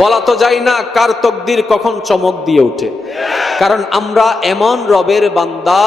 বলা তো যায় না কার তকদির কখন চমক দিয়ে ওঠে। কারণ আমরা এমন রবের বান্দা,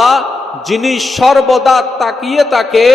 যিনি সর্বদা তাকিয়ে তাকে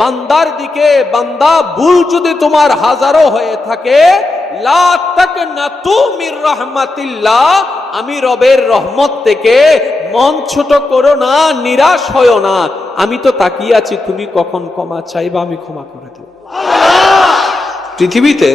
বান্দার দিকে, বান্দা ভুল যদি তোমার হাজারো হয়ে থাকে আমি রবের রহমত থেকে মন ছোট করো না, নিরাশ হয়ো না। আমি তো তাকিয়ে আছি, তুমি কখন ক্ষমা চাইবা, আমি ক্ষমা করে দেব। পৃথিবীতে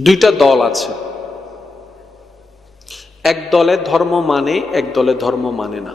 দুইটা দল আছে। এক দলে ধর্ম মানে এক দলে ধর্ম মানে না।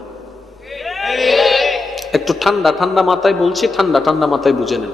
একটু ঠান্ডা ঠান্ডা মাথায় বলছি, ঠান্ডা ঠান্ডা মাথায় বুঝে নেন।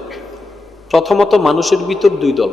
প্রথমত মানুষের ভিতর দুই দল।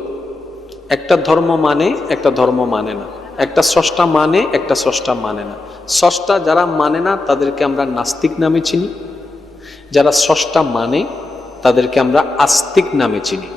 একটা ধর্ম মানে একটা ধর্ম মানে না। একটা স্রষ্টা মানে একটা স্রষ্টা মানে না। স্রষ্টা যারা মানে না, তাদেরকে আমরা নাস্তিক নামে চিনি। যারা স্রষ্টা মানে তাদেরকে আমরা আস্তিক নামে চিনি।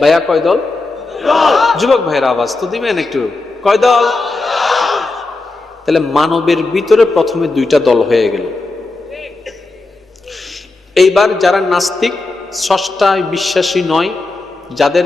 ভাইয়া কয় দল? যুবক ভাইয়ের আওয়াজ তো দিবেন একটু। কয় দল? তাহলে মানবের ভিতরে প্রথমে দুইটা দল হয়ে গেল। এইবার যারা নাস্তিক স্রষ্টায় বিশ্বাসী নয়, যাদের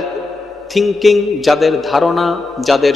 থিঙ্কিং যাদের ধারণা, যাদের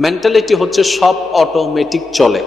মেন্টালিটি হচ্ছে সব অটোমেটিক চলে।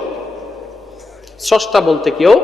স্রষ্টা বলতে কেউ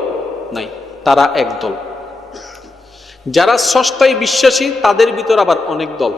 নাই, তারা এক দল। যারা স্রষ্টায় বিশ্বাসী, তাদের ভিতর আবার অনেক দল।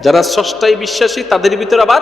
যারা স্রষ্টায় বিশ্বাসী, তাদের ভিতর আবার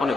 অনেক।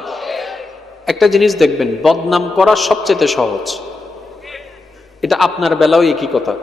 একটা জিনিস দেখবেন, বদনাম করা সবচেয়ে সহজ। এটা আপনার বেলাও একই কথা।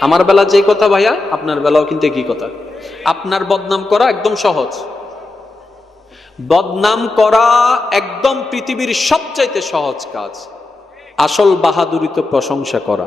আমার বেলা যে কথা ভাইয়া, আপনার বেলাও কিন্তু একই কথা। আপনার বদনাম করা একদম সহজ। বদনাম করা একদম পৃথিবীর সবচাইতে সহজ কাজ। আসল বাহাদুরি তো প্রশংসা করা।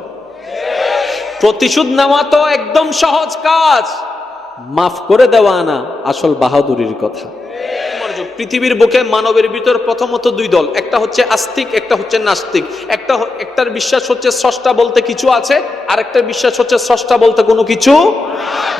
প্রতিশোধ নেওয়া তো একদম সহজ কাজ। মাফ করে দেওয়া না আসল বাহাদুরির কথা। পৃথিবীর বুকে মানবের ভিতর প্রথমত দুই দল, একটা হচ্ছে আস্তিক, একটা হচ্ছে নাস্তিক। একটা একটার বিশ্বাস হচ্ছে স্রষ্টা বলতে কিছু আছে আর একটা বিশ্বাস হচ্ছে স্রষ্টা বলতে কোনো কিছু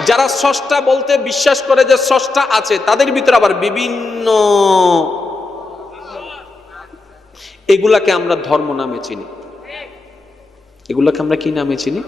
যারা স্রষ্টা বলতে বিশ্বাস করে যে স্রষ্টা আছে, তাদের ভিতর আবার বিভিন্ন এগুলাকে আমরা ধর্ম নামে চিনি। এগুলাকে আমরা কি নামে চিনি?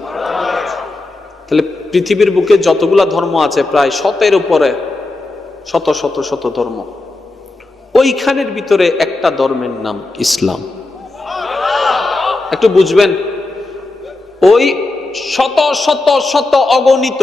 তাহলে পৃথিবীর বুকে যতগুলা ধর্ম আছে, প্রায় শতের উপরে শত শত শত ধর্ম। ওইখানের ভিতরে একটা ধর্মের নাম ইসলাম। একটু বুঝবেন? ওই শত শত শত অগণিত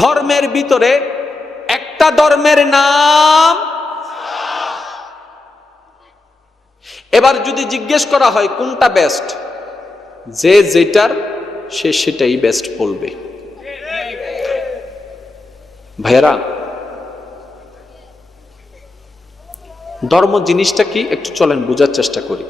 ধর্মের ভিতরে একটা ধর্মের নাম এবার যদি জিজ্ঞেস করা হয়, কোনটা বেস্ট যে যেটার সে সেটাই বেস্ট বলবে। ভাইয়েরা, ধর্ম জিনিসটা কি? একটু চলেন, বোঝার চেষ্টা করি।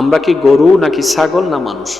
আমরা কি গরু নাকি ছাগল না মানুষ?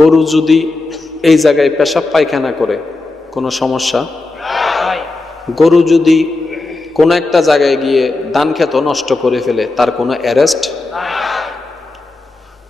গরু যদি এই জায়গায় পেশাব পায়খানা করে, কোনো সমস্যা? গরু যদি কোনো একটা জায়গায় গিয়ে ধান ক্ষেত নষ্ট করে ফেলে, তার কোনো অ্যারেস্ট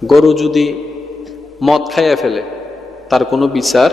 গরু যদি মদ খাইয়া ফেলে, তার কোনো বিচার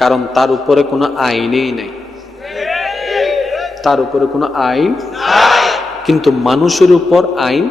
কারণ তার উপরে কোনো আইনেই নেই। তার উপরে কোনো আইন কিন্তু মানুষের উপর আইন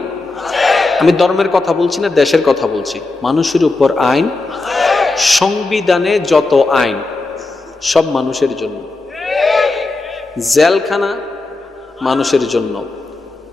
আমি ধর্মের কথা বলছি না, দেশের কথা বলছি। মানুষের উপর আইন, সংবিধানে যত আইন, সব মানুষের জন্য। জেলখানা মানুষের জন্য,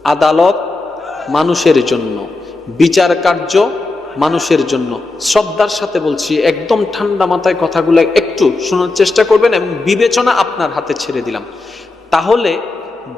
আদালত মানুষের জন্য। বিচার কার্য মানুষের জন্য। শ্রদ্ধার সাথে বলছি, একদম ঠান্ডা মাথায় কথাগুলো একটু শোনার চেষ্টা করবেন এবং বিবেচনা আপনার হাতে ছেড়ে দিলাম। তাহলে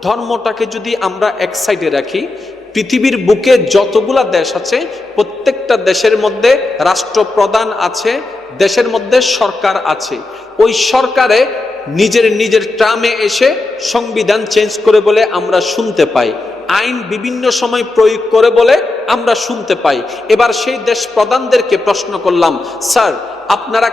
ধর্মটাকে যদি আমরা এক সাইডে রাখি, পৃথিবীর বুকে যতগুলা দেশ আছে, প্রত্যেকটা দেশের মধ্যে রাষ্ট্রপ্রধান আছে, দেশের মধ্যে সরকার আছে। ওই সরকারে নিজের নিজের ট্রামে এসে সংবিধান চেঞ্জ করে বলে আমরা শুনতে পাই। আইন বিভিন্ন সময় প্রয়োগ করে বলে আমরা শুনতে পাই। এবার সেই দেশ প্রধানদেরকে প্রশ্ন করলাম স্যার আপনারা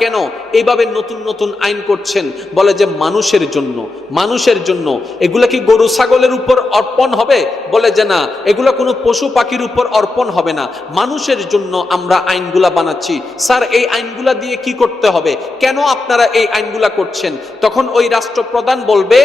কেন এইভাবে নতুন নতুন আইন করছেন? বলে যে মানুষের জন্য। মানুষের জন্য। এগুলো কি গরু ছাগলের উপর অর্পণ হবে? বলে যে না, এগুলো কোনো পশু পাখির উপর অর্পণ হবে না। মানুষের জন্য আমরা আইনগুলা বানাচ্ছি। স্যার, এই আইনগুলা দিয়ে কি করতে হবে? কেন আপনারা এই আইনগুলা করছেন? তখন ওই রাষ্ট্রপ্রধান বলবে,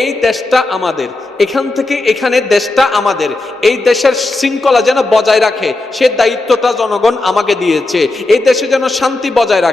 এই দেশটা আমাদের। এখান থেকে এখানে দেশটা আমাদের। এই দেশের শৃঙ্খলা যেন বজায় রাখে। সে দায়িত্বটা জনগণ আমাকে দিয়েছে। এই দেশে যেন শান্তি বজায় রাখে।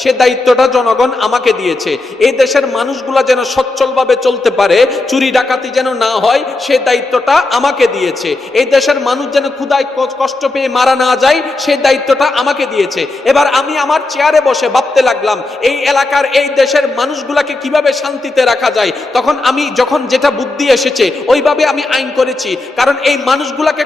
সে দায়িত্বটা জনগণ আমাকে দিয়েছে। এই দেশের মানুষগুলা যেন সচ্ছলভাবে চলতে পারে, চুরি ডাকাতি যেন না হয়, সে দায়িত্বটা আমাকে দিয়েছে। এই দেশের মানুষ যেন ক্ষুদায় কষ্ট পেয়ে মারা না যায়, সে দায়িত্বটা আমাকে দিয়েছে। এবার আমি আমার চেয়ারে বসে ভাবতে লাগলাম, এই এলাকার এই দেশের মানুষগুলাকে কীভাবে শান্তিতে রাখা যায়? তখন আমি যখন যেটা বুদ্ধি এসেছে, ওইভাবে আমি আইন করেছি। কারণ এই মানুষগুলাকে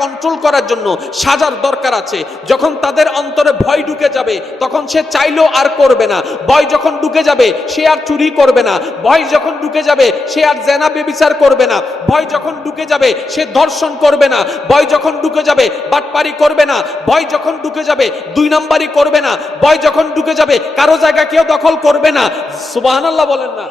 কন্ট্রোল করার জন্য সাজার দরকার আছে। যখন তাদের অন্তরে ভয় ঢুকে যাবে, তখন সে চাইলেও আর করবে না। ভয় যখন ঢুকে যাবে, সে আর চুরি করবে না। ভয় যখন ঢুকে যাবে, সে আর জেনা বেবিচার করবে না। ভয় যখন ঢুকে যাবে, সে ধর্ষণ করবে না। ভয় যখন ঢুকে যাবে, বাটপারি করবে না। ভয় যখন ঢুকে যাবে, দুই নাম্বারই করবে না। ভয় যখন ঢুকে যাবে, কারও জায়গা কেউ দখল করবে না। সুবহানাল্লাহ বলেন না।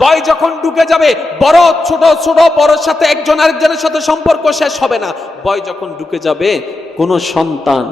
ভয় যখন ঢুকে যাবে, বড়, ছোট ছোট, বড়র সাথে একজন আরেকজনের সাথে সম্পর্ক শেষ হবে না। ভয় যখন ঢুকে যাবে, কোনো সন্তান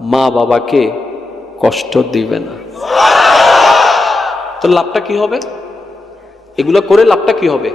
মা বাবাকে কষ্ট দিবে না। তো লাভটা কি হবে? এগুলো করে লাভটা কি হবে?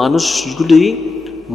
মানুষগুলি,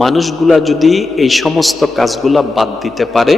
মানুষগুলা যদি এই সমস্ত কাজগুলা বাদ দিতে পারে,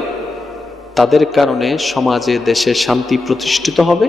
তাদের কারণে সমাজে, দেশে শান্তি প্রতিষ্ঠিত হবে,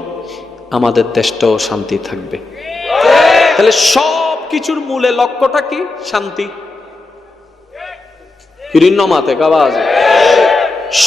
আমাদের দেশটাও শান্তি থাকবে। তাহলে সব কিছুর মূলে লক্ষ্যটা কি? শান্তি।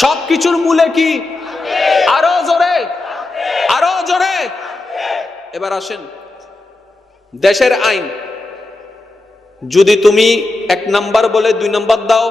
সব কিছুর মূলে কি আরও জোরে আরও জোরে এবার আসেন। দেশের আইন, যদি তুমি এক নাম্বার বলে দুই নাম্বার দাও,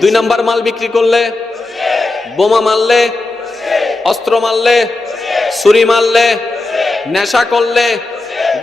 দুই নাম্বার মাল বিক্রি করলে, বোমা মারলে, অস্ত্র মারলে, ছুরি মারলে, নেশা করলে,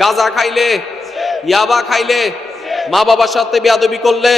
গাঁজা খাইলে, ইয়াবা খাইলে, মা বাবার সাথে বেয়াদবি করলে,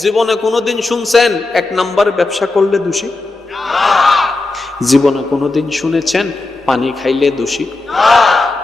জীবনে কোনোদিন শুনছেন এক নাম্বার ব্যবসা করলে দোষী? জীবনে কোনোদিন শুনেছেন, পানি খাইলে দোষী?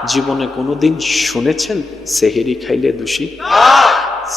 জীবনে কোনোদিন শুনেছেন, সেহেরি খাইলে দোষী?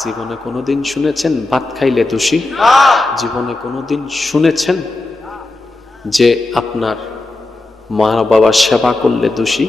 জীবনে কোনোদিন শুনেছেন, ভাত খাইলে দোষী? জীবনে কোনোদিন শুনেছেন যে আপনার মা বাবার সেবা করলে দোষী?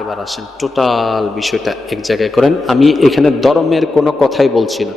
এবার আসেন, টোটাল বিষয়টা এক জায়গায় করেন। আমি এখানে ধর্মের কোনো কথাই বলছি না।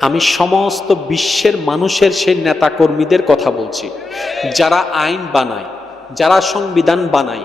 আমি সমস্ত বিশ্বের মানুষের সেই নেতাকর্মীদের কথা বলছি। যারা আইন বানায়, যারা সংবিধান বানায়,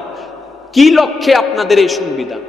কি লক্ষ্যে আপনাদের এই সংবিধান?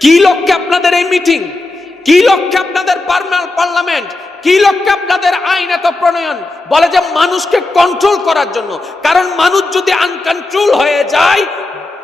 কি লক্ষ্যে আপনাদের এই মিটিং? কি লক্ষ্যে আপনাদের পার্লামেন্ট? কি লক্ষ্যে আপনাদের আইন এত প্রণয়ন? বলে যে মানুষকে কন্ট্রোল করার জন্য। কারণ মানুষ যদি আনকন্ট্রোল হয়ে যায়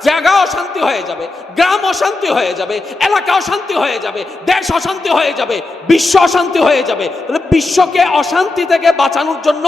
জায়গা অশান্তি হয়ে যাবে, গ্রাম অশান্তি হয়ে যাবে, এলাকা অশান্তি হয়ে যাবে, দেশ অশান্তি হয়ে যাবে, বিশ্ব অশান্তি হয়ে যাবে। তাহলে বিশ্বকে অশান্তি থেকে বাঁচানোর জন্য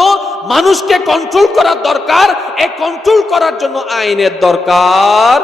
মানুষকে কন্ট্রোল করার দরকার, এই কন্ট্রোল করার জন্য আইনের দরকার।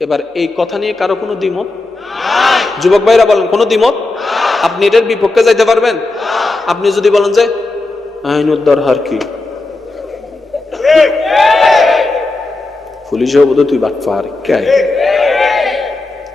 এবার এই কথা নিয়ে কারও কোনো দ্বিমত? যুবক ভাইরা বলেন, কোনো দ্বিমত? আপনি এটার বিপক্ষে যাইতে পারবেন? আপনি যদি বলেন যে, আইনের দরকার কি? পুলিশ হব তো তুই বাটফার কে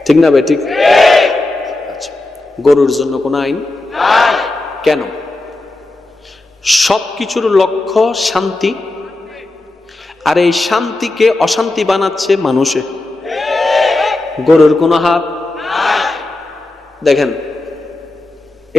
ঠিক না ভাই ঠিক আচ্ছা গরুর জন্য কোনো আইন? কেন? সব কিছুর লক্ষ্য শান্তি, আর এই শান্তিকে অশান্তি বানাচ্ছে মানুষে। গরুর কোনো হাত? দেখেন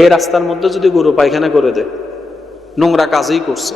এই রাস্তার মধ্যে যদি গরু পায়খানা করে দেয়, নোংরা কাজই করছে,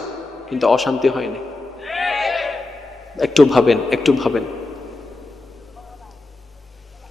কিন্তু অশান্তি হয়নি। একটু ভাবেন একটু ভাবেন।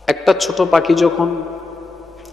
একটা ছোট পাখি যখন,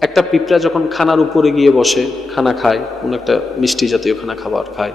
একটা পিঁপড়া যখন খানার উপরে গিয়ে বসে, খানা খায়, কোনো একটা মিষ্টি জাতীয় খানা খাবার খায়,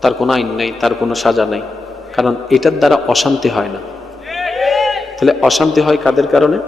তার কোনো আইন নেই, তার কোনো সাজা নেই, কারণ এটার দ্বারা অশান্তি হয় না। তাহলে অশান্তি হয় কাদের কারণে?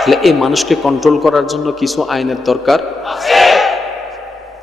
তাহলে এই মানুষকে কন্ট্রোল করার জন্য কিছু আইনের দরকার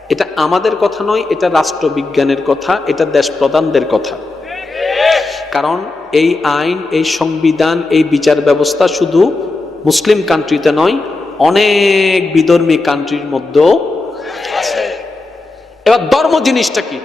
এটা আমাদের কথা নয়, এটা রাষ্ট্রবিজ্ঞানের কথা, এটা দেশ প্রধানদের কথা। কারণ এই আইন, এই সংবিধান, এই বিচার ব্যবস্থা শুধু মুসলিম কান্ট্রিতে নয়, অনেক বিধর্মী কান্ট্রির মধ্যেও এবার ধর্ম জিনিসটা কি?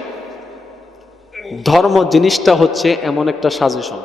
ধর্ম জিনিসটা হচ্ছে এমন একটা সাজেশন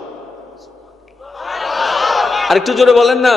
আর একটু জোরে বলেন না।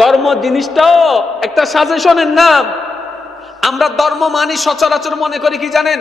ধর্ম জিনিসটাও একটা সাজেশনের নাম। আমরা ধর্ম মানি সচরাচর মনে করি কি জানেন?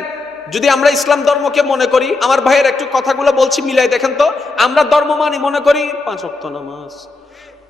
যদি আমরা ইসলাম ধর্মকে মনে করি, আমার ভাইয়ের একটু কথাগুলো বলছি, মিলাই দেখেন তো। আমরা ধর্ম মানি, মনে করি পাঁচ অক্ত নামাজ,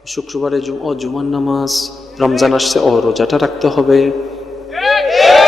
শুক্রবারে ও জুমার নামাজ, রমজান আসছে, ও রোজাটা রাখতে হবে।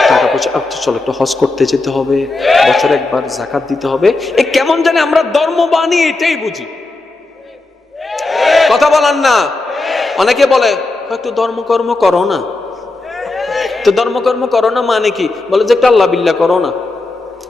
টাকা পয়সা চলো একটু হজ করতে যেতে হবে। বছরে একবার জাকাত দিতে হবে। এ কেমন জানে আমরা ধর্ম বানিয়ে এটাই বুঝি। কথা বলান না। অনেকে বলে একটু ধর্মকর্ম করো না। তো ধর্মকর্ম করো না মানে কি? বলে যে, একটু আল্লাহ বিল্লাহ করো না।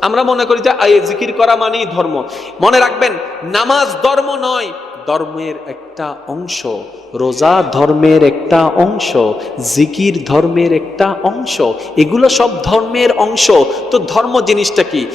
আমরা মনে করি যে আয়ে জিকির করা মানেই ধর্ম। মনে রাখবেন, নামাজ ধর্ম নয়, ধর্মের একটা অংশ, রোজা ধর্মের একটা অংশ, জিকির ধর্মের একটা অংশ, এগুলো সব ধর্মের অংশ। তো ধর্ম জিনিসটা কি?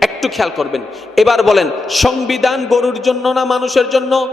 একটু খেয়াল করবেন। এবার বলেন, সংবিধান গরুর জন্য না মানুষের জন্য?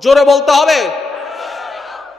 জোরে বলতে হবে।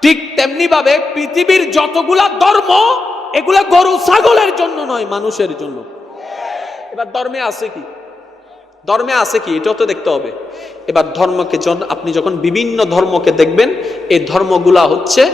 ঠিক তেমনি ভাবে পৃথিবীর যতগুলা ধর্ম, এগুলা গরু, ছাগলের জন্য নয়, মানুষের জন্য। এবার ধর্মে আছে কি? ধর্মে আছে কি? এটাও তো দেখতে হবে। এবার ধর্মকে জন- আপনি যখন বিভিন্ন ধর্মকে দেখবেন, এই ধর্মগুলা হচ্ছে,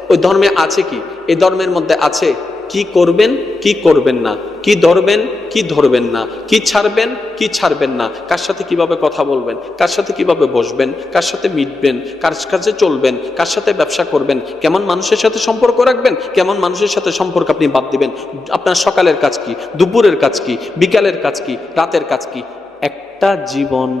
ওই ধর্মে আছে কি? এই ধর্মের মধ্যে আছে কি করবেন কি করবেন না? কি ধরবেন কি ধরবেন না? কি ছাড়বেন কি ছাড়বেন না? কার সাথে কীভাবে কথা বলবেন? কার সাথে কীভাবে বসবেন? কার সাথে মিটবেন? কার কাছে চলবেন? কার সাথে ব্যবসা করবেন? কেমন মানুষের সাথে সম্পর্ক রাখবেন? কেমন মানুষের সাথে সম্পর্ক আপনি বাদ দিবেন? আপনার সকালের কাজ কি? দুপুরের কাজ কি? বিকালের কাজ কি? রাতের কাজ কি? একটা জীবন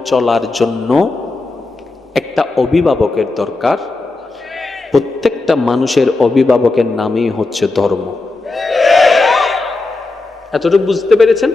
চলার জন্য একটা অভিভাবকের দরকার। প্রত্যেকটা মানুষের অভিভাবকের নামই হচ্ছে ধর্ম। এতটুকু বুঝতে পেরেছেন?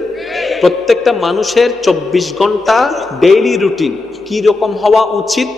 প্রত্যেকটা মানুষের চব্বিশ ঘণ্টা ডেইলি রুটিন কি রকম হওয়া উচিত,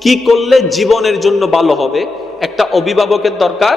কি করলে জীবনের জন্য ভালো হবে, একটা অভিভাবকের দরকার।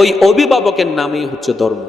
ওই অভিভাবকের নামই হচ্ছে ধর্ম।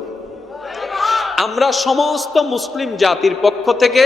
আমরা সমস্ত মুসলিম জাতির পক্ষ থেকে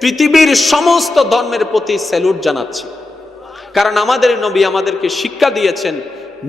পৃথিবীর সমস্ত ধর্মের প্রতি স্যালুট জানাচ্ছি। কারণ আমাদের নবী আমাদেরকে শিক্ষা দিয়েছেন,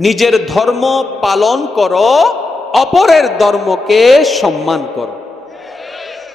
নিজের ধর্ম পালন করো অপরের ধর্মকে সম্মান করো।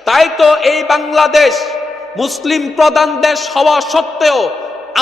তাই তো এই বাংলাদেশ মুসলিম প্রধান দেশ হওয়া সত্ত্বেও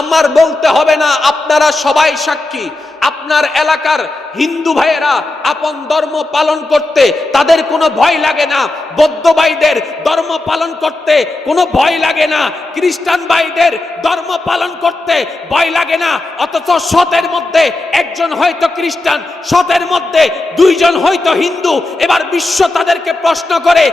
আমার বলতে হবে না, আপনারা সবাই সাক্ষী, আপনার এলাকার হিন্দু ভাইয়েরা আপন ধর্ম পালন করতে তাদের কোনো ভয় লাগে না। বৌদ্ধ ভাইদের ধর্ম পালন করতে কোনো ভয় লাগে না। খ্রিস্টান ভাইদের ধর্ম পালন করতে ভয় লাগে না। অথচ শতের মধ্যে একজন হয়তো খ্রিস্টান শতের মধ্যে দুইজন হয়তো হিন্দু। এবার বিশ্ব তাদেরকে প্রশ্ন করে,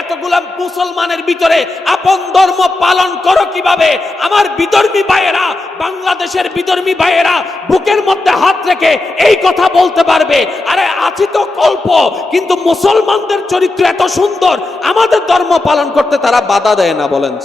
এতগুলা মুসলমানের ভিতরে আপন ধর্ম পালন করো কীভাবে? আমার বিধর্মী ভাইয়েরা, বাংলাদেশের বিধর্মী ভাইয়েরা, বুকের মধ্যে হাত রেখে এই কথা বলতে পারবে, আরে, আছি তো কল্প, কিন্তু মুসলমানদের চরিত্র এত সুন্দর, আমাদের ধর্ম পালন করতে তারা বাধা দেয় না। বলেন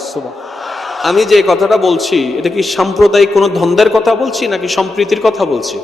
আমি যে কথাটা বলছি, এটা কি সাম্প্রদায়িক কোনো ধন্দের কথা বলছি, নাকি সম্প্রীতির কথা বলছি?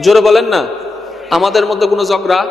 জোরে বলেন না। আমাদের মধ্যে কোনো ঝগড়া?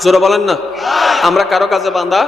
জোরে বলেন না। আমরা কারও কাজে বাঁধা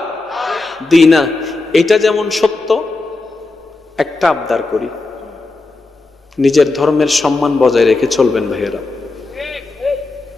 দিই না। এটা যেমন সত্য, একটা আবদার করি। নিজের ধর্মের সম্মান বজায় রেখে চলবেন ভাইয়েরা।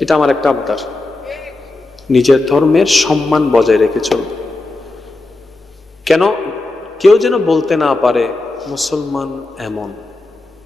এটা আমার একটা আবদার। নিজের ধর্মের সম্মান বজায় রেখে চলবে কেন? কেউ যেন বলতে না পারে, মুসলমান এমন।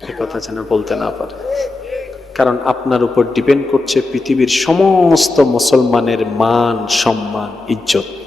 এ কথা যেন বলতে না পারে। কারণ আপনার উপর ডিপেন্ড করছে পৃথিবীর সমস্ত মুসলমানের মান, সম্মান, ইজ্জত।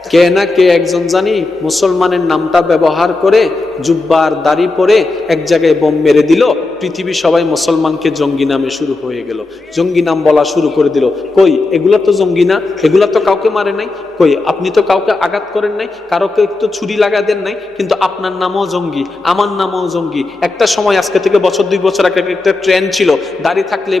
কে না কে একজন জানি মুসলমানের নামটা ব্যবহার করে জুব্বার দাড়ি পরে এক জায়গায় বোম মেরে দিল। পৃথিবী সবাই মুসলমানকে জঙ্গি নামে শুরু হয়ে গেল। জঙ্গি নাম বলা শুরু করে দিল। কই, এগুলা তো জঙ্গি না? এগুলা তো কাউকে মারে নাই? কই, আপনি তো কাউকে আঘাত করেন নাই? কারোকে তো ছুরি লাগা দেন নাই? কিন্তু আপনার নামও জঙ্গি, আমার নামও জঙ্গি। একটা সময় আজকে থেকে বছর, দুই বছর আগে একটা ট্রেন্ড ছিল। দাড়ি থাকলে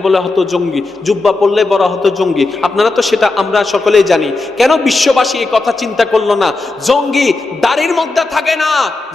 বলা হতো জঙ্গি, জুব্বা পড়লে বলা হতো জঙ্গি। আপনারা তো সেটা আমরা সকলেই জানি। কেন বিশ্ববাসী এই কথা চিন্তা করল না। জঙ্গি দাড়ির মধ্যে থাকে না,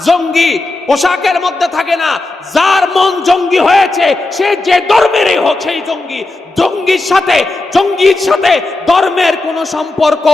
জঙ্গি পোশাকের মধ্যে থাকে না। যার মন জঙ্গি হয়েছে, সে যে ধর্মেরই হোক সেই জঙ্গি। জঙ্গির সাথে জঙ্গির সাথে ধর্মের কোনো সম্পর্ক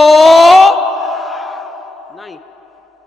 নাই।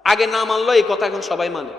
আগে না মানলো, এই কথা এখন সবাই মানে।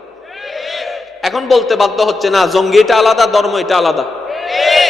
এখন বলতে বাধ্য হচ্ছে, না, জঙ্গি এটা আলাদা, ধর্ম এটা আলাদা।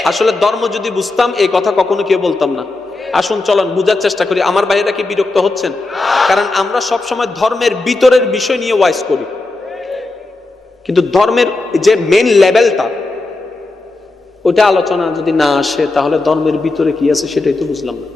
আসলে ধর্ম যদি বুঝতাম, এই কথা কখনো কেউ বলতাম না। আসুন, চলন, বুঝার চেষ্টা করি। আমার বাইরে কি বিরক্ত হচ্ছেন? কারণ আমরা সব সময় ধর্মের ভিতরের বিষয় নিয়ে ওয়াইজ করি। কিন্তু ধর্মের যে মেন লেভেলটা ওইটা আলোচনা যদি না আসে, তাহলে ধর্মের ভিতরে কি আছে সেটাই তো বুঝলাম না।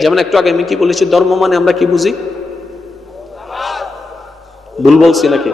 যেমন একটু আগে আমি কি বলেছি, ধর্ম মানে আমরা কি বুঝি? ভুল বলছি নাকি?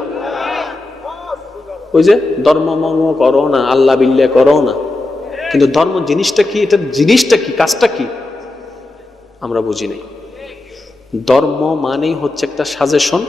ওই যে, ধর্ম মর্ম করো না, আল্লাহ বিল্লা করো না। কিন্তু ধর্ম জিনিসটা কি? এটা জিনিসটা কি? কাজটা কি? আমরা বুঝি নাই। ধর্ম মানেই হচ্ছে একটা সাজেশন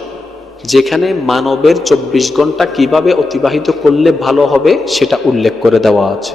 যেখানে মানবের চব্বিশ ঘণ্টা কীভাবে অতিবাহিত করলে ভালো হবে সেটা উল্লেখ করে দেওয়া আছে।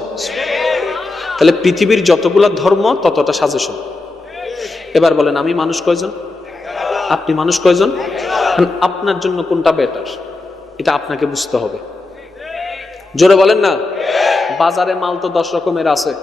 তাহলে পৃথিবীর যতগুলো ধর্ম, ততটা সাজেশন এবার বলেন, আমি মানুষ কয়জন? আপনি মানুষ কয়জন? আপনার জন্য কোনটা বেটার এটা আপনাকে বুঝতে হবে। জোরে বলেন না? বাজারে মাল তো দশ রকমের আছে।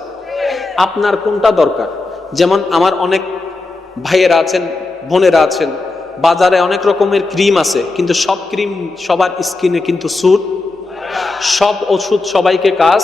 আপনার কোনটা দরকার? যেমন আমার অনেক ভাইয়েরা আছেন, বোনেরা আছেন, বাজারে অনেক রকমের ক্রিম আছে, কিন্তু সব ক্রিম সবার স্কিনে কিন্তু স্যুট। সব ওষুধ সবাইকে কাজ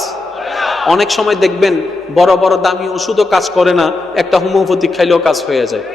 অনেক সময় দেখবেন বড় বড় দামি ওষুধও কাজ করে না, একটা হোমিওপ্যাথিক খাইলেও কাজ হয়ে যায়।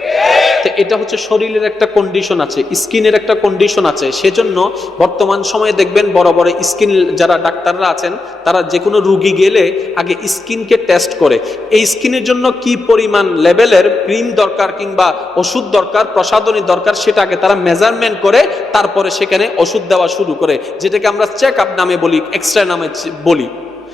তো এটা হচ্ছে শরীরের একটা কন্ডিশন আছে, স্কিনের একটা কন্ডিশন আছে। সেজন্য বর্তমান সময়ে দেখবেন বড় বড় স্কিন যারা ডাক্তাররা আছেন, তারা যে কোনো রুগী গেলে আগে স্কিনকে টেস্ট করে। এই স্কিনের জন্য কি পরিমাণ লেভেলের ক্রিম দরকার কিংবা ওষুধ দরকার, প্রসাধনী দরকার, সেটা আগে তারা মেজারমেন্ট করে, তারপরে সেখানে ওষুধ দেওয়া শুরু করে। যেটাকে আমরা চেক আপ নামে বলি এক্সট্রা নামে বলি।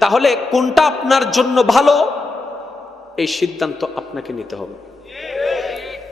তাহলে কোনটা আপনার জন্য ভালো? এই সিদ্ধান্ত আপনাকে নিতে হবে।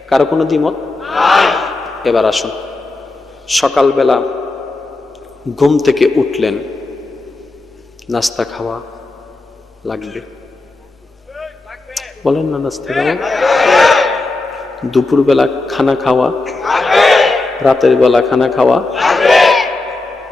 কারও কোনো দ্বিমত? এবার আসুন। সকালবেলা ঘুম থেকে উঠলেন। নাস্তা খাওয়া লাগবে। বলেন না নাস্তা খাওয়া দুপুরবেলা খানা খাওয়া রাতের বেলা খানা খাওয়া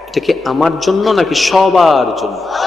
এটা কি আমার জন্য নাকি সবার জন্য?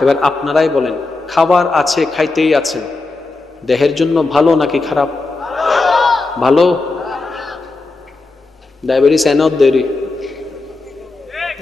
এবার আপনারাই বলেন, খাবার আছে, খাইতেই আছেন দেহের জন্য ভালো নাকি খারাপ? ভালো। ডায়াবেটিস এনেও দেরি।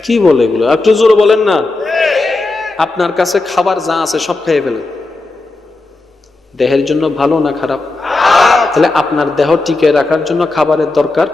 কি বলে এগুলো? একটু জোরে বলেন না। আপনার কাছে খাবার যা আছে সব খেয়ে ফেলেন। দেহের জন্য ভালো না খারাপ? তাহলে আপনার দেহ টিকে রাখার জন্য খাবারের দরকার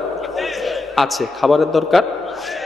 আছে। খাবারের দরকার?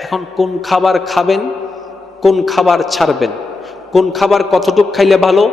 এখন কোন খাবার খাবেন, কোন খাবার ছাড়বেন? কোন খাবার কতটুক খাইলে ভালো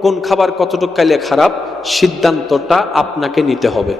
কোন খাবার কতটুক খাইলে খারাপ সিদ্ধান্তটা আপনাকে নিতে হবে।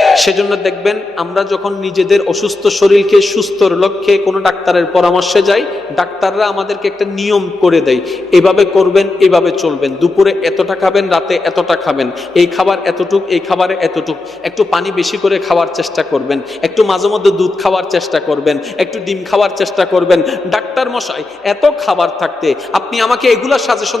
সেজন্য দেখবেন আমরা যখন নিজেদের অসুস্থ শরীরকে সুস্থর লক্ষ্যে কোনো ডাক্তারের পরামর্শে যাই, ডাক্তাররা আমাদেরকে একটা নিয়ম করে দেয়, এভাবে করবেন, এভাবে চলবেন, দুপুরে এতটা খাবেন, রাতে এতটা খাবেন, এই খাবার এতটুক, এই খাবারে এতটুক, একটু পানি বেশি করে খাওয়ার চেষ্টা করবেন, একটু মাঝে মধ্যে দুধ খাওয়ার চেষ্টা করবেন, একটু ডিম খাওয়ার চেষ্টা করবেন, ডাক্তার মশাই, এত খাবার থাকতে, আপনি আমাকে এগুলা সাজেশন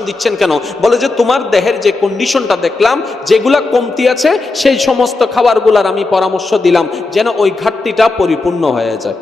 দিচ্ছেন কেন? বলে যে তোমার দেহের যে কন্ডিশনটা দেখলাম, যেগুলা কমতি আছে, সেই সমস্ত খাবারগুলার আমি পরামর্শ দিলাম যেন ওই ঘাটতিটা পরিপূর্ণ হয়ে যায়।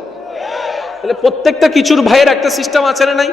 তাহলে প্রত্যেকটা কিছুর ভাইয়ের একটা সিস্টেম আছে না নাই?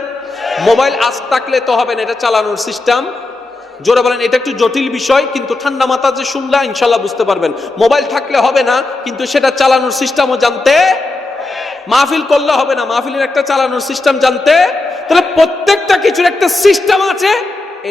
মোবাইল আজ থাকলে তো হবে না, এটা চালানোর সিস্টেম। জোরে বলেন, এটা একটু জটিল বিষয়, কিন্তু ঠান্ডা মাথা যে শুনলে ইনশাল্লাহ বুঝতে পারবেন। মোবাইল থাকলে হবে না, কিন্তু সেটা চালানোর সিস্টেমও জানতে। মাহফিল করলে হবে না, মাহফিলের একটা চালানোর সিস্টেম জানতে। তাহলে প্রত্যেকটা কিছুর একটা সিস্টেম আছে,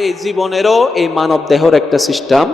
এই জীবনেরও এই মানব দেহর একটা সিস্টেম।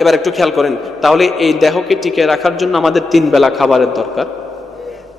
এবার একটু খেয়াল করেন, তাহলে এই দেহকে টিকে রাখার জন্য আমাদের তিন বেলা খাবারের দরকার।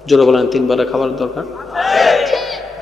জোরে বলেন, তিন বেলা খাবারের দরকার?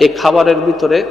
এই খাবারের ভিতরে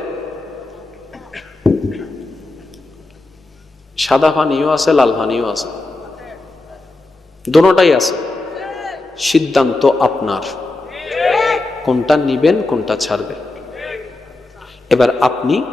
সাদা পানিও আছে, লাল পানিও আছে। দোনোটাই আছে। সিদ্ধান্ত আপনার। কোনটা নিবেন, কোনটা ছাড়বেন। এবার আপনি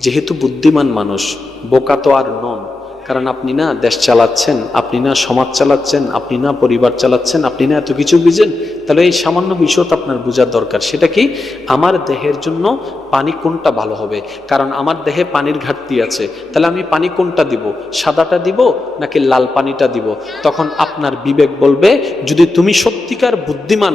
যেহেতু বুদ্ধিমান মানুষ, বোকা তো আর নন কারণ আপনি না দেশ চালাচ্ছেন, আপনি না সমাজ চালাচ্ছেন, আপনি না পরিবার চালাচ্ছেন, আপনি না এত কিছু বুঝেন, তাহলে এই সামান্য বিষয় তো আপনার বোঝার দরকার। সেটা কি? আমার দেহের জন্য পানি কোনটা ভালো হবে? কারণ আমার দেহে পানির ঘাটতি আছে। তাহলে আমি পানি কোনটা দিব? সাদাটা দিব নাকি লাল পানিটা দিব? তখন আপনার বিবেক বলবে, যদি তুমি সত্যিকার বুদ্ধিমান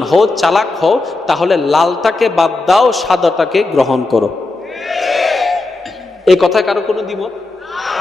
হও, চালাক হও, তাহলে লালটাকে বাদ দাও, সাদাটাকে গ্রহণ করো। এই কথায় কারও কোনো দ্বিমত?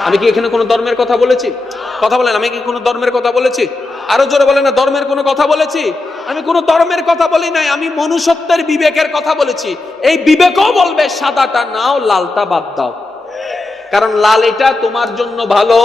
আমি কি এখানে কোনো ধর্মের কথা বলেছি? কথা বলেন, আমি কি কোনো ধর্মের কথা বলেছি? আরও জোরে বলেন না, ধর্মের কোনো কথা বলেছি? আমি কোনো ধর্মের কথা বলি নাই, আমি মনুষ্যত্বের বিবেকের কথা বলেছি। এই বিবেকও বলবে, সাদাটা নাও, লালটা বাদ দাও। কারণ লাল এটা তোমার জন্য ভালো।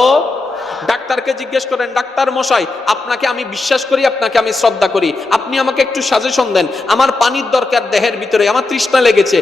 ডাক্তারকে জিজ্ঞেস করেন, ডাক্তার মশাই, আপনাকে আমি বিশ্বাস করি, আপনাকে আমি শ্রদ্ধা করি। আপনি আমাকে একটু সাজেশন দেন। আমার পানির দরকার দেহের ভিতরে, আমার তৃষ্ণা লেগেছে।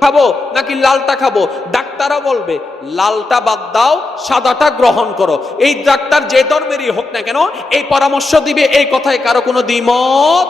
খাব নাকি লালটা খাব? ডাক্তারও বলবে, লালটা বাদ দাও, সাদাটা গ্রহণ করো। এই ডাক্তার যে ধর্মেরই হোক না কেন, এই পরামর্শ দিবে, এই কথায় কারও কোনো দ্বিমত।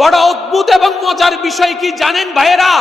বড় অদ্ভুত এবং মজার বিষয় কি জানেন ভাইয়েরা?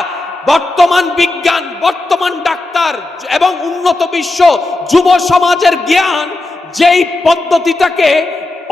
বর্তমান বিজ্ঞান, বর্তমান ডাক্তার এবং উন্নত বিশ্ব, যুব সমাজের জ্ঞান যেই পদ্ধতিটাকে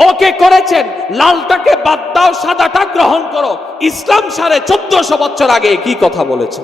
ওকে করেছেন, লালটাকে বাদ দাও, সাদাটা গ্রহণ করো। ইসলাম সাড়ে চোদ্দশো বছর আগে কি কথা বলেছে?